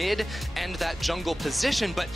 mid and that jungle position, but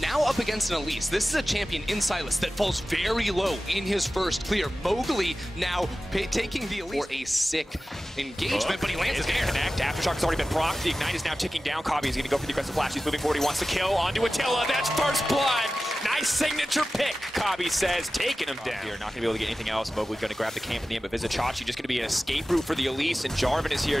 now up against an Elise. This is a champion in Sylas that falls very low in his first clear. Mowgli now taking the Elise for a sick engagement, Look, but he lands is his gonna air. Connect. Aftershock's already been procced. The Ignite is now ticking down. Kobbe is going to go for the aggressive flash. He's moving forward. He wants to kill onto Attila. That's first blood. Nice signature pick, Kobbe says, taking him oh, down. You're not going to be able to get anything else. Mowgli's going to grab the camp at the end, but Vizicsacsi just going to be an escape route for the Elise, and Jarvan is here.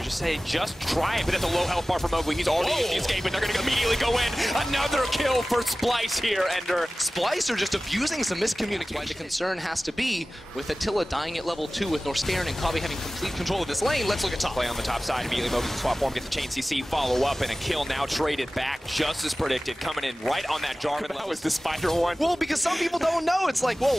Just say, just try it, but that's a low health bar for Mowgli. He's already used the escape, and they're going to immediately go in. Another kill for Splyce here, Ender. Splyce are just abusing some miscommunication. Why the concern has to be with Attila dying at level 2 with Norskeren and Kabi having complete control of this lane. Let's look at top. Play on the top side. Immediately Mowgli can swap form, get the chain CC, follow up, and a kill now traded back, just as predicted, coming in right on that Jarvan. That was the spider one. Well, because some people don't know. It's like, well,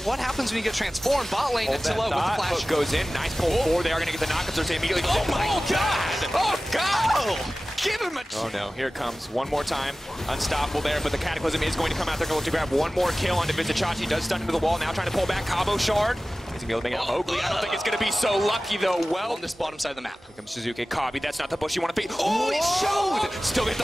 what happens when you get transformed? Bot lane, Hold Attila with the flash. Hook goes in. Nice pull oh. forward. They are going to get the knockups. They're immediately goes Oh in. my God! Oh, God! Oh, give him a... Oh, no. Here it comes. One more time. Unstoppable there, but the Cataclysm is going to come out. They're going to grab one more kill onto Vizicsacsi. Does stun into the wall. Now trying to pull back Cabochard. To be able to make it. Mowgli. I don't think it's going to be so lucky, though. Well, on this bottom side of the map. Here comes Suzuki. Kobbe, that's not the bush you want to be. Oh, he showed! Still get the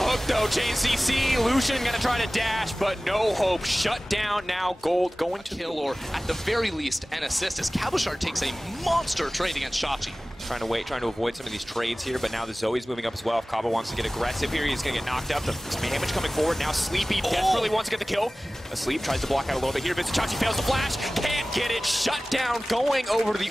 hook, though. Chain CC. Lucian going to try to dash, but no hope. Shut down now. Gold going to Kill or at the very least an assist as Cabochard takes a monster trade against Shachi. Trying to wait, trying to avoid some of these trades here, but now the Zoe's moving up as well. If Cabo wants to get aggressive here, he's going to get knocked up. The damage coming forward. Now Sleepy oh! desperately wants to get the kill. Asleep tries to block out a little bit here. Vizicsacsi fails to flash. Can't get it. Shut down. Going over to the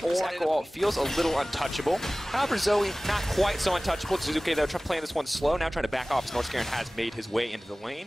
Oracle. Feels a little untouchable. However, Zoe not quite so untouchable. Suzuki, though, playing this one slow. Now trying to back off as Norskeren has made his way into the lane.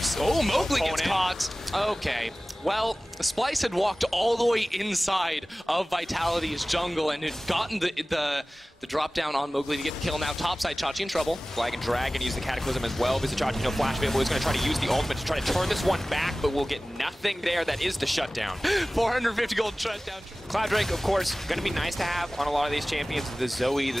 Oh, Mowgli gets caught. Okay. Well, Splyce had walked all the way inside of Vitality's jungle and had gotten the the, the drop down on Mowgli to get the kill. Now topside, Chachi in trouble. Flag and drag and use the Cataclysm as well. Vizicsacsi, no flash available. He's going to try to use the ultimate to try to turn this one back, but we'll get nothing there. That is the shutdown. 450 gold shutdown. Cloud Drake, of course, going to be nice to have on a lot of these champions. The Zoe, the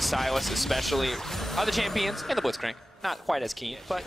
Sylas, especially. Other champions, and the Blitzcrank. Not quite as keen, but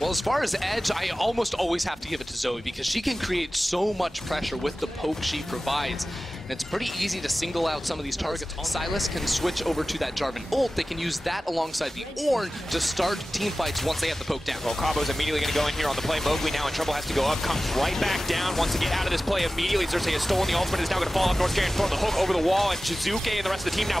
Well, as far as Edge, I almost always have to give it to Zoe because she can create so much pressure with the poke she provides. And it's pretty easy to single out some of these targets. Sylas can switch over to that Jarvan ult. They can use that alongside the Ornn to start team fights once they have the poke down. well, Cabo's immediately going to go in here on the play. Mowgli now in trouble, has to go up, comes right back down, wants to get out of this play immediately. Xerxe has stolen the ultimate, is now going to fall off North and throw the hook over the wall, and Jiizuke and the rest of the team now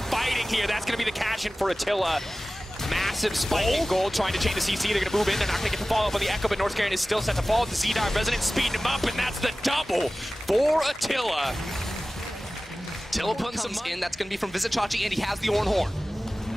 fighting here. That's going to be the cash-in for Attila. Massive spike in gold, trying to chain the CC. They're going to move in. They're not going to get the follow-up on the Ekko, but Norskeren is still set to fall. The Z-Drive Resonance speeding him up, and that's the double for Attila. Tilla comes in. That's going to be from Vizicsacsi, and he has the Ornn Horn.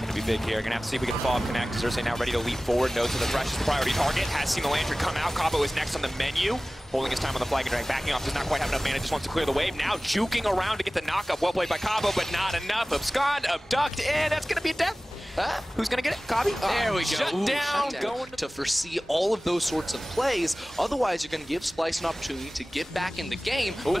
Gonna be big here. Gonna have to see if we get the follow-up connect. Xerxe now ready to leap forward. Knows that the Thresh is the priority target. Has seen the Lantern come out. Cabo is next on the menu. Holding his time on the flag and drag. Backing off. Does not quite have enough mana. Just wants to clear the wave. Now juking around to get the knockup. Well played by Cabo, but not enough. Abscond, abduct, and that's gonna be a death. Ah, Who's gonna get it? Kobbe? There we go. Shut Ooh, down. shut Going to foresee all of those sorts of plays. Otherwise, you're going to give Splyce an opportunity to get back in the game, but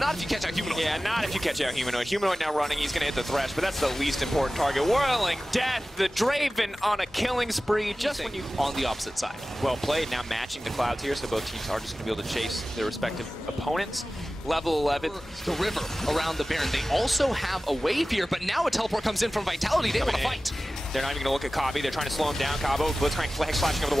not if you catch out Humanoid. Yeah, not if you catch out Humanoid. Humanoid now running, he's gonna hit the Thresh, but that's the least important target. Whirling Death, the Draven on a killing spree, just when you... on the opposite side. Well played, now matching the Clouds here, so both teams are just gonna be able to chase their respective opponents. Level 11. The river around the Baron. They also have a wave here, but now a teleport comes in from Vitality. They want to fight. They're not even gonna look at Kobbe, they're trying to slow him down. Cabo, Blitzcrank flags flashing over the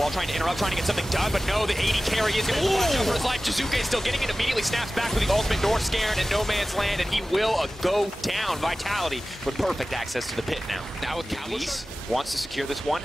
wall, trying to interrupt, trying to get something done, but no, the AD carry is gonna flash out for his life. Jiizuke is still getting it, immediately snaps back with the ultimate door scared and no man's land, and he will uh, go down. Vitality with perfect access to the pit now. Now with Cowboys. wants to secure this one.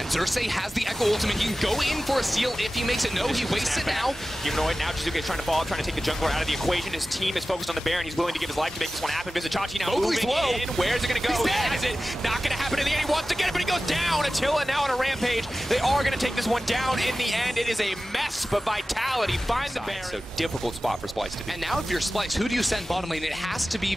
And Xerxes has the Ekko Ultimate. He can go in for a steal if he makes it. No, he wastes it now. Humanoid now, Jiizuke is trying to fall, trying to take the jungler out of the equation. His team is focused on the Baron. He's willing to give his life to make this one happen. Vizicsacsi now Mowgli's moving low. in. Where's it gonna go? He's He dead. has it. Not gonna happen in the end. He wants to get it, but he goes down. Attila now on a rampage. They are gonna take this one down in the end. It is a mess, but Vitality finds the Baron. So difficult spot for Splyce to be. And now if you're Splyce, who do you send bottom lane? It has to be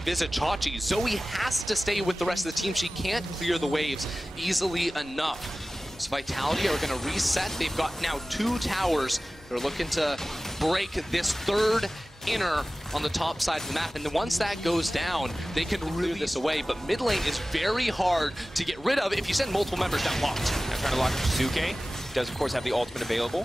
Vizicsacsi. Zoe has to stay with the rest of the team. She can't clear the waves easily enough. So Vitality are going to reset. They've got now two towers. They're looking to break this third inner on the top side of the map. And then once that goes down, they can clear this away. But mid lane is very hard to get rid of if you send multiple members down locked. Now trying to lock Jiizuke. Does, of course, have the ultimate available.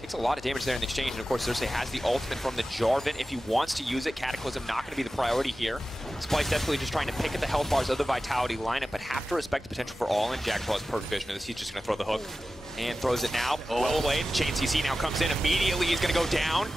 Takes a lot of damage there in the exchange, and of course Xerxe has the ultimate from the Jarvan. If he wants to use it, Cataclysm not going to be the priority here. Splyce definitely just trying to pick at the health bars of the Vitality lineup, but have to respect the potential for all, and Jactroll has perfect vision of this. He's just going to throw the hook, and throws it now. Oh. Well played. Chain CC now comes in immediately. He's going to go down.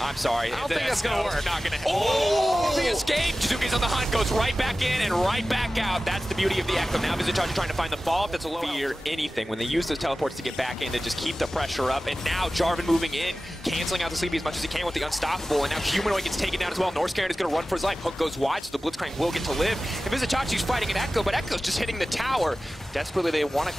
I'm sorry. I don't think that's gonna no, work. Not gonna. Oh, the escape! Jiizuke's on the hunt, goes right back in and right back out. That's the beauty of the Ekko. Now Vizicsacsi trying to find the fall. That's a low fear anything. When they use those teleports to get back in, they just keep the pressure up. And now Jarvan moving in, canceling out the Sleepy as much as he can with the Unstoppable. And now Humanoid gets taken down as well. Norskeren is going to run for his life. Hook goes wide, so the Blitzcrank will get to live. And Vizicsacsi's fighting an Ekko, but Ekko's just hitting the tower. Desperately, they want to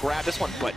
grab this one, but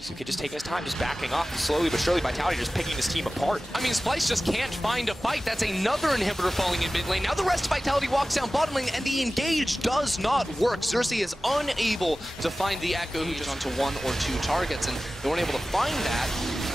Jiizuke just taking his time, just backing off slowly but surely. Vitality just picking this team apart. I mean, Splyce just can't find a fight. That's another inhibitor falling in mid lane. Now the rest of Vitality walks down bottom lane, and the engage does not work. Xerxes is unable to find the Ekko, who just onto one or two targets, and they weren't able to find that.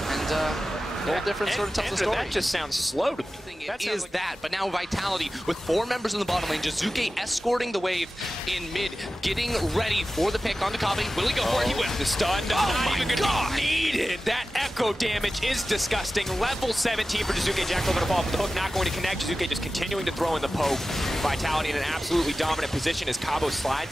And uh, a whole different sort of tells the story. That just sounds slow to me. It That is like- that, but now Vitality with four members in the bottom lane, Jiizuke escorting the wave in mid, getting ready for the pick onto Kobbe. Will he go for it? He oh, will. The stun does Oh not my even gonna God. be needed. That Ekko damage is disgusting. Level 17 for Jiizuke. Jackal gonna fall, but the hook not going to connect. Jiizuke just continuing to throw in the poke. Vitality in an absolutely dominant position as Cabo slide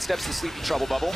steps the sleepy trouble bubble.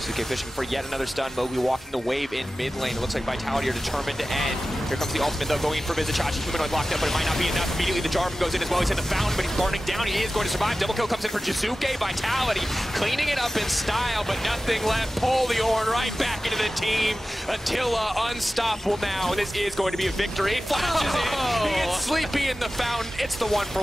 Jiizuke fishing for yet another stun. Moby walking the wave in mid lane. It looks like Vitality are determined to end. Here comes the ultimate though, going in for Vizicsacsi. Humanoid locked up, but it might not be enough. Immediately the Jarvan goes in as well. He's in the fountain, but he's burning down. He is going to survive. Double kill comes in for Jiizuke. Vitality cleaning it up in style, but nothing left. Pull the Ornn right back into the team. Attila unstoppable now. This is going to be a victory. He flashes in. He gets oh. sleepy in the fountain. It's the one for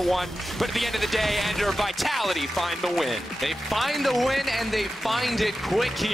one. But at the end of the day, Ender Vitality find the win. They find the win and they find it quick here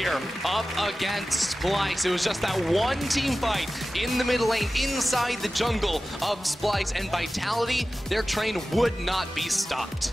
up against Splyce. It was just that one team fight in the mid lane inside the jungle of Splyce and Vitality. Their train would not be stopped.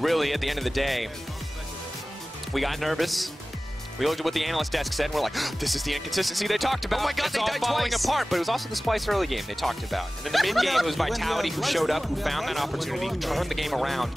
Really, at the end of the day, we got nervous. We looked at what the analyst desk said, and we're like, this is the inconsistency they talked about. Oh my God, it's they all died falling twice. apart. But it was also the Splyce early game they talked about. And then the mid game, it was Vitality who showed up, who found that opportunity, who turned the game around.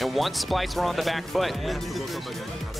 And once Splyce were on the back foot,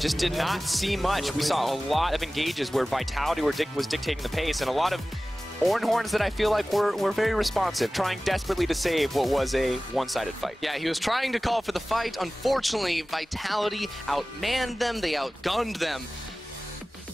just did not see much. We saw a lot of engages where Vitality were dic- was dictating the pace, and a lot of Ornhorns that I feel like were, were very responsive, trying desperately to save what was a one-sided fight. Yeah, he was trying to call for the fight. Unfortunately, Vitality outmanned them, they outgunned them,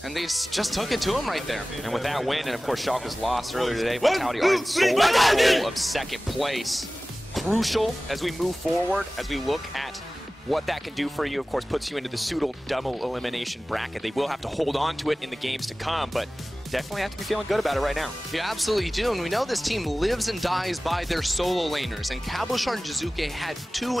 and they just took it to him right there. And with that win, and of course Shock was lost earlier today, Vitality are in sole control of second place. Crucial as we move forward, as we look at what that can do for you, of course, puts you into the pseudo double elimination bracket. They will have to hold on to it in the games to come, but definitely have to be feeling good about it right now. You absolutely do, and we know this team lives and dies by their solo laners, and Cabochard and Jiizuke had two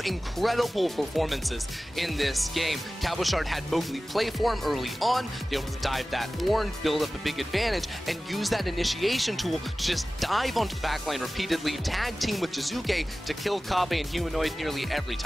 incredible performances in this game. Cabochard had Mowgli play for him early on, be able to dive that horn, build up a big advantage, and use that initiation tool to just dive onto the backline repeatedly, tag team with Jiizuke to kill Kobbe and Humanoid nearly every time.